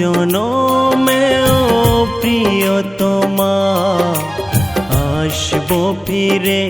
জনমেও প্রিয়তমা। আসব ফিরে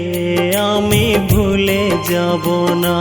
আমি ভুলে যাব না।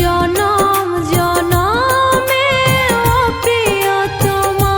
জনম জনমে ও প্রিয়তমা।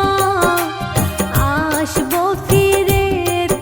আসব ফিরে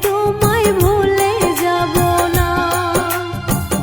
তোমায় ভুলে যাব না।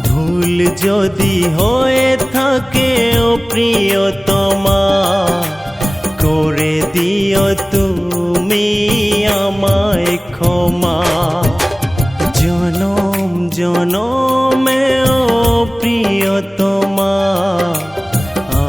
ভুল যদি হয়ে থাকে ও প্রিয়তমা করে দিও তুমি আমায় ক্ষমা। জনম জনমে ও প্রিয়তমা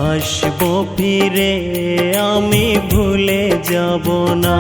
আসব ফিরে আমি ভুলে যাব না।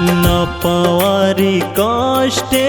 না পাওয়ারি কষ্টে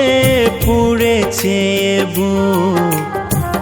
পুড়েছে বু।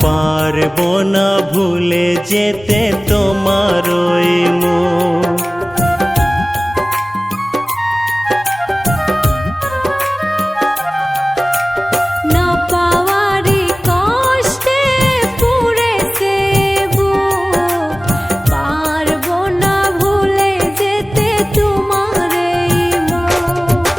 পারব না ভুলে যেতে তোমার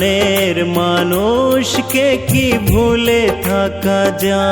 প্রাণের মানুষকে কি ভুলে থাকা যা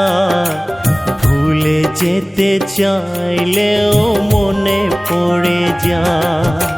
ভুলে যেতে চাইলেও মনে পড়ে যায়।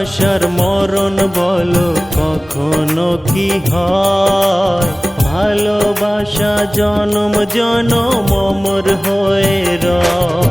ভালোবাসার মরণ বলো কখনো কি হয়? ভালোবাসা জনম জনম অমর হয়ে রয়।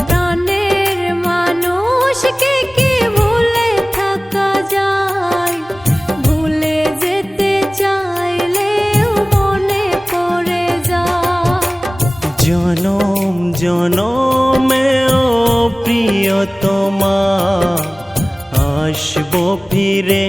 প্রাণের মানুষকে আসব ফিরে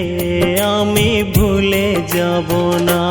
আমি ভুলে যাব না।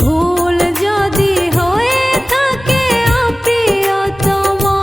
ভুল যদি হয়ে থাকে অপ্রিয়তমা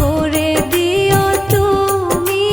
করে দিও তুমি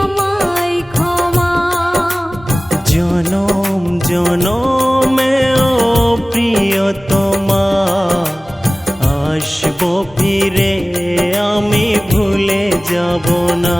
আমায় ক্ষমা। জনম জনমে ও প্রিয়তমা আসব ফিরে আমি ভুলে যাব না।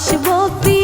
ফিরে